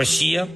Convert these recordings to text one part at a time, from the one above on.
Росія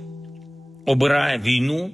обирає війну,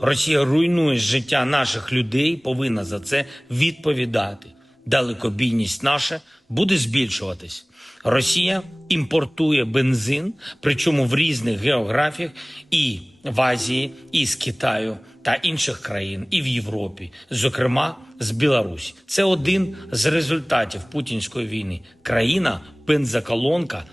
Росія руйнує життя наших людей, повинна за це відповідати. Далекобійність наша буде збільшуватись. Росія імпортує бензин, причому в різних географіях і в Азії, і з Китаю та інших країн, і в Європі, зокрема з Білорусі. Це один з результатів путінської війни. Країна бензоколонка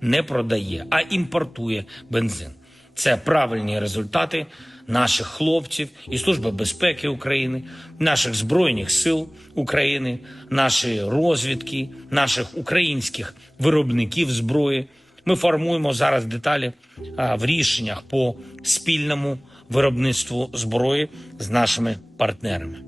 не продає, а імпортує бензин. Це правильні результати наших хлопців і Служби безпеки України, наших збройних сил України, нашої розвідки, наших українських виробників зброї. Ми формуємо зараз деталі в рішеннях по спільному виробництву зброї з нашими партнерами.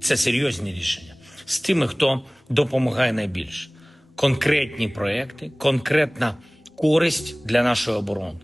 Це серйозні рішення з тими, хто допомагає найбільше. Конкретні проекти, конкретна користь для нашої оборони.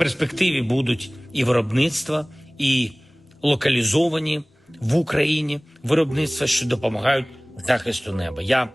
Перспективі будуть і виробництва, і локалізовані в Україні виробництва, що допомагають захисту неба. Я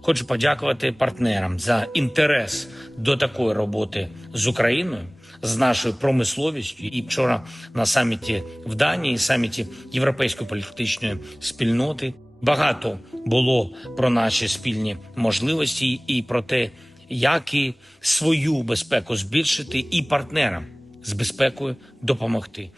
хочу подякувати партнерам за інтерес до такої роботи з Україною, з нашою промисловістю. І вчора на саміті в Данії, саміті Європейської політичної спільноти, багато було про наші спільні можливості і про те, як і свою безпеку збільшити, і партнерам з безпекою допомогти.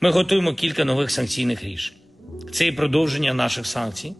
Ми готуємо кілька нових санкційних рішень. Це і продовження наших санкцій,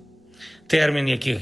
термін яких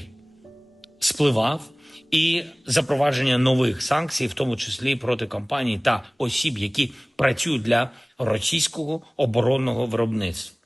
спливав, і запровадження нових санкцій, в тому числі проти компаній та осіб, які працюють для російського оборонного виробництва.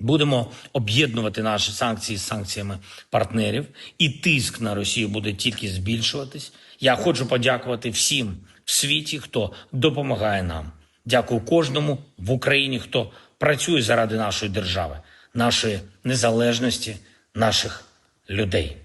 Будемо об'єднувати наші санкції з санкціями партнерів, і тиск на Росію буде тільки збільшуватись. Я хочу подякувати всім в світі, хто допомагає нам. Дякую кожному в Україні, хто працює заради нашої держави, нашої незалежності, наших людей.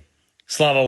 Слава